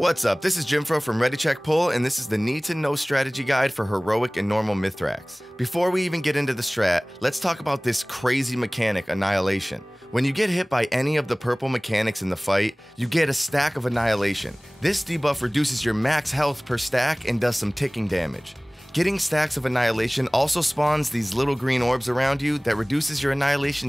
What's up? This is Jimfro from Ready Check Pull, and this is the need to know strategy guide for heroic and normal Mythrax. Before we even get into the strat, let's talk about this crazy mechanic, Annihilation. When you get hit by any of the purple mechanics in the fight, you get a stack of Annihilation. This debuff reduces your max health per stack and does some ticking damage. Getting stacks of Annihilation also spawns these little green orbs around you that reduces your Annihilation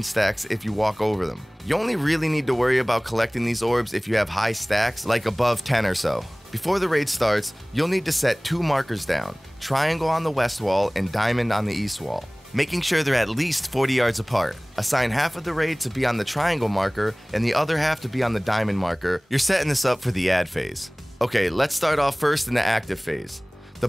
stacks if you walk over them. You only really need to worry about collecting these orbs if you have high stacks, like above 10 or so. Before the raid starts, you'll need to set two markers down, triangle on the west wall and diamond on the east wall making sure they're at least 40 yards apart. Assign half of the raid to be on the triangle marker and the other half to be on the diamond marker. You're setting this up for the ad phase. Okay, let's start off first in the active phase. The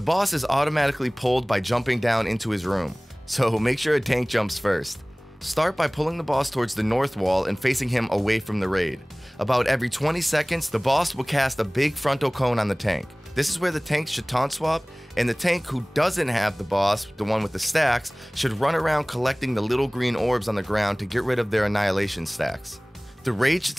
boss is automatically pulled by jumping down into his room, so make sure a tank jumps first. Start by pulling the boss towards the north wall and facing him away from the raid. About every 20 seconds, the boss will cast a big frontal cone on the tank. This is where the tanks should taunt swap, and the tank who doesn't have the boss, the one with the stacks, should run around collecting the little green orbs on the ground to get rid of their annihilation stacks. The raid should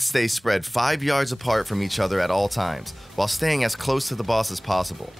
stay spread 5 yards apart from each other at all times, while staying as close to the boss as possible.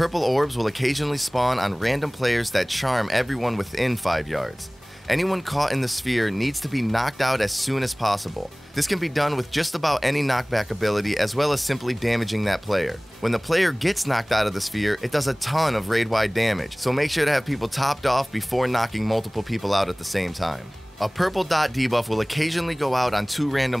Purple orbs will occasionally spawn on random players that charm everyone within 5 yards. Anyone caught in the sphere needs to be knocked out as soon as possible. This can be done with just about any knockback ability as well as simply damaging that player. When the player gets knocked out of the sphere, it does a ton of raid-wide damage, so make sure to have people topped off before knocking multiple people out at the same time. A purple dot debuff will occasionally go out on two random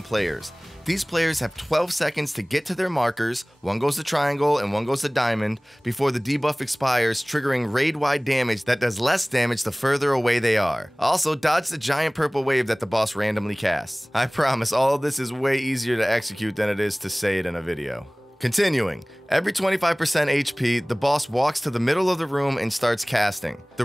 players. These players have 12 seconds to get to their markers, one goes to triangle and one goes to diamond, before the debuff expires, triggering raid-wide damage that does less damage the further away they are. Also, dodge the giant purple wave that the boss randomly casts. I promise, all of this is way easier to execute than it is to say it in a video. Continuing, every 25% HP, the boss walks to the middle of the room and starts casting. The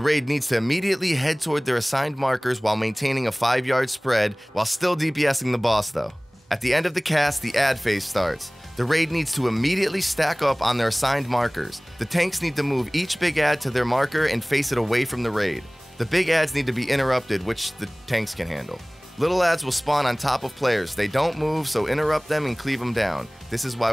raid needs to immediately head toward their assigned markers while maintaining a 5 yard spread, while still DPSing the boss though. At the end of the cast, the ad phase starts. The raid needs to immediately stack up on their assigned markers. The tanks need to move each big ad to their marker and face it away from the raid. The big ads need to be interrupted, which the tanks can handle. Little ads will spawn on top of players. They don't move, so interrupt them and cleave them down. This is why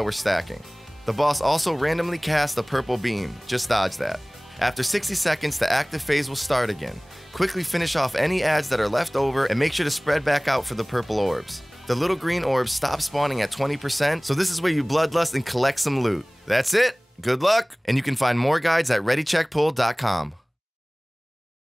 we're stacking. The boss also randomly casts a purple beam. Just dodge that. After 60 seconds, the active phase will start again. Quickly finish off any ads that are left over and make sure to spread back out for the purple orbs. The little green orbs stop spawning at 20%, so this is where you bloodlust and collect some loot. That's it, good luck, and you can find more guides at ReadyCheckPull.com.